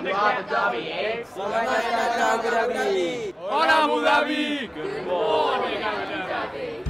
Assalamu alaikum. Welcome to Abu Dhabi, eh? Selamat datang Abu Dhabi. On Abu Dhabi! Good morning, Abu Dhabi!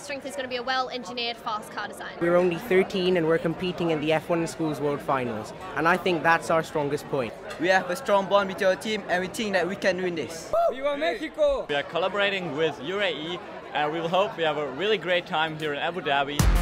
And strength is going to be a well engineered fast car design. We're only 13 and we're competing in the F1 Schools World Finals, and I think that's our strongest point. We have a strong bond with your team and we think that we can win this. Viva Mexico! We are collaborating with UAE and we will hope we have a really great time here in Abu Dhabi.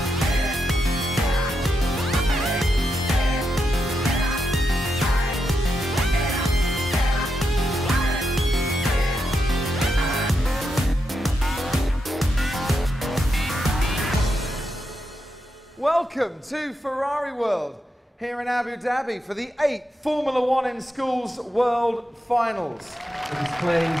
Welcome to Ferrari World here in Abu Dhabi for the eighth Formula One in Schools World Finals. These plays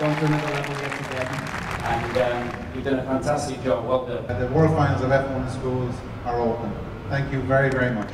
gone to another level yet again, and um, you've done a fantastic job. Well done. The World Finals of F1 in schools are open. Thank you very, very much.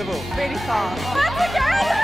Incredible. Really fast. Of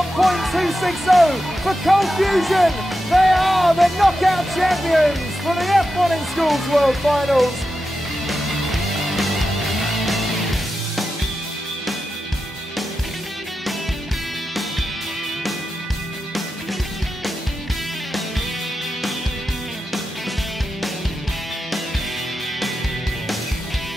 1.260 for Cold Fusion. They are the knockout champions for the F1 in Schools World Finals.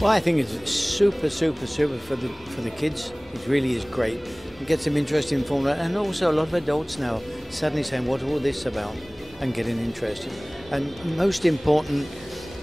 Well, I think it's super, super, super for the for the kids. It really is great. It gets them interested in Formula, and also a lot of adults now suddenly saying, "What all this about?" and getting interested. And most important,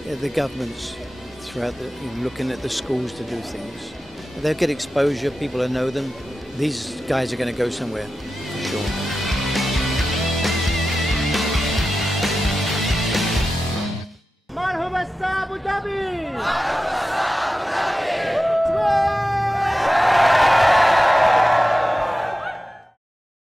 uh, the governments throughout the, looking at the schools to do things. They'll get exposure. People will know them. These guys are going to go somewhere for sure.